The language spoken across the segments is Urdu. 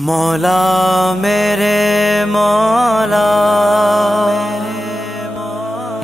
مولا میرے مولا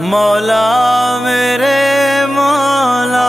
مولا میرے مولا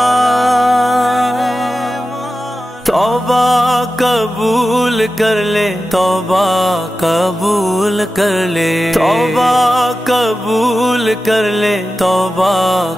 توبہ قبول کر لے توبہ قبول کر لے۔ توبہ قبول کر لے توبہ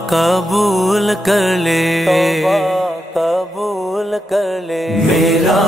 قبول کر لے۔ قبول کر لے۔ میرا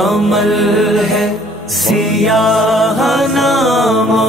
عمل سیاہ نامہ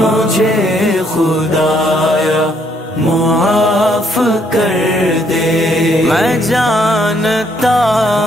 مجھے خدایا معاف کر دے۔ میں جانتا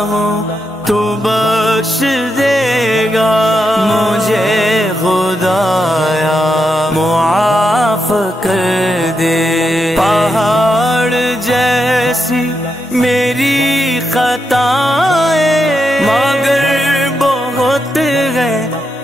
ہوں تو بخش دے گا۔ مجھے خدایا معاف کر دے۔ پہاڑ جیسی میری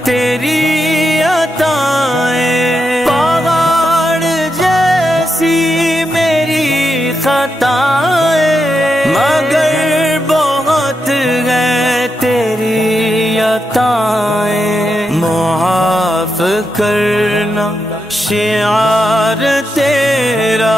تیری عطائیں۔ پہاڑ جیسی میری خطائیں۔ مگر بہت ہے تیری عطائیں۔ معاف کرنا شعار تیرا۔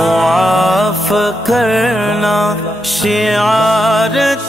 معاف کرنا شعار تیرا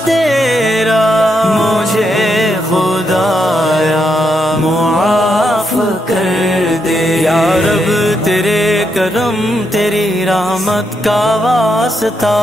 رحمت کا واسطہ۔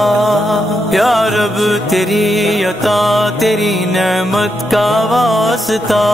یا رب، تیری عطا، تیری نعمت کا واسطہ۔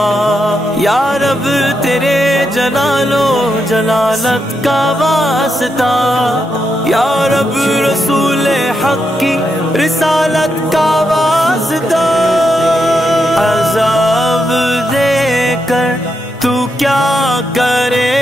یا رب، تیرے جلال و جلالت کا واسطہ۔ یا رب، رسول حق کی رسالت کا واسطہ۔ عذاب دے کر تو کیا کرے؟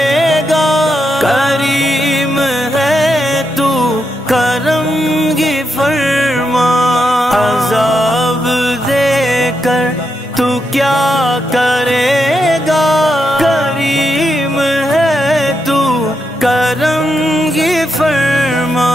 کر تو کیا کرے گا؟ کریم ہے تو کرم گی فرما۔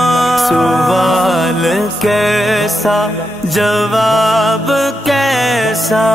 سوال کیسا؟ جواب کیسا؟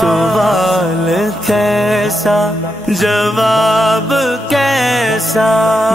سوال کیسا؟ جواب کیسا؟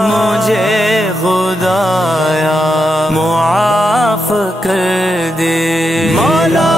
مجھے خدایا معاف کر دے۔ مولا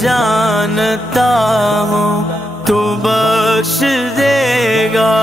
جانتا ہوں تو بخش دے گا۔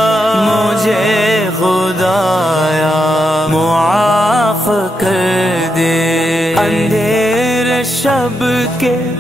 مجھے خدایا معاف کر دے۔ اندھیر شب کے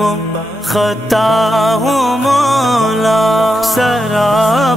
خطا ہوں مولا سرا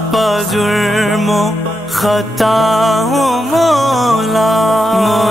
جرم خطا ہوں مولا۔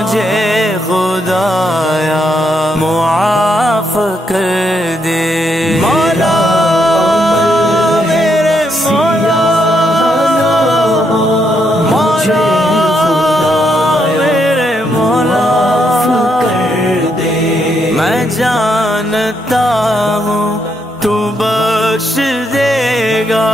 ہوں، تو بخش دے گا۔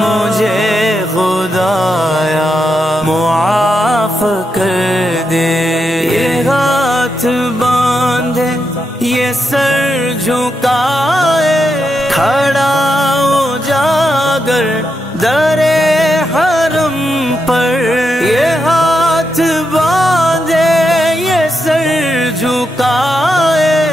مجھے خدایا معاف کر دے۔ یہ ہاتھ باندھے، یہ سر جھکا۔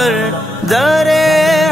جاگر در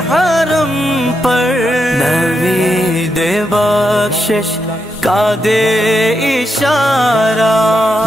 حرم پر نوید بخشش کا دے اشارہ،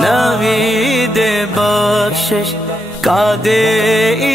نوید بخشش کا دے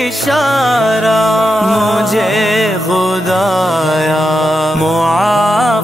اشارہ، مجھے خدایا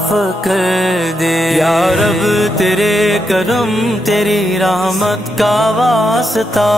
معاف کر دے یا رب، تیرے کرم، تیری رحمت کا واسطہ۔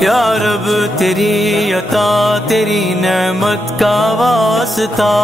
یا رب، تیری عطا، تیری نعمت کا واسطہ۔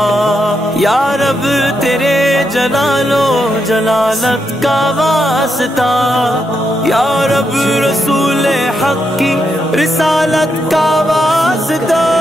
یا رب، تیرے جلال و جلالت کا واسطہ۔ یا رب، رسول حق کی رسالت کا واسطہ۔